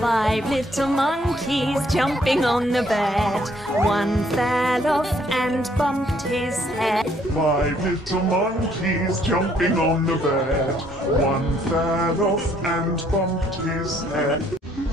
Five little monkeys jumping on the bed. One fell off and bumped his head. Five little monkeys jumping on the bed. One fell off and bumped his head.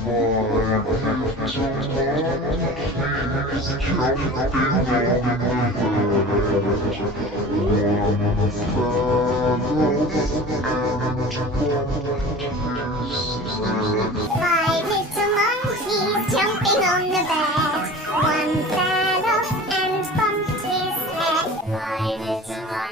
Five little monkeys jumping on the bed. One Five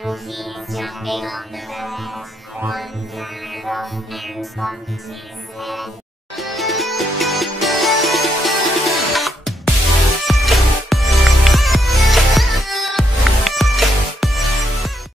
He's jumping on the bed. One kind of man bumps his head.